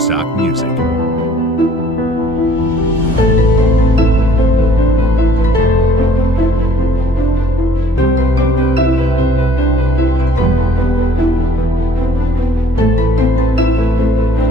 Shutterstock Music.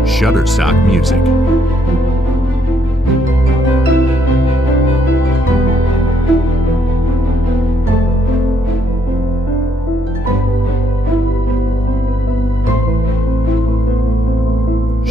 Shutterstock Music.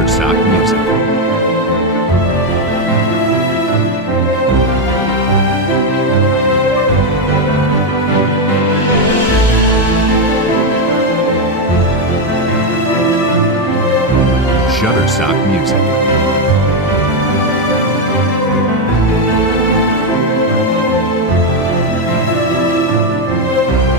Shutterstock Music. Shutterstock Music.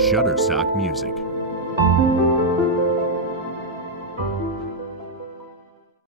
Shutterstock Music.